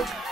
you.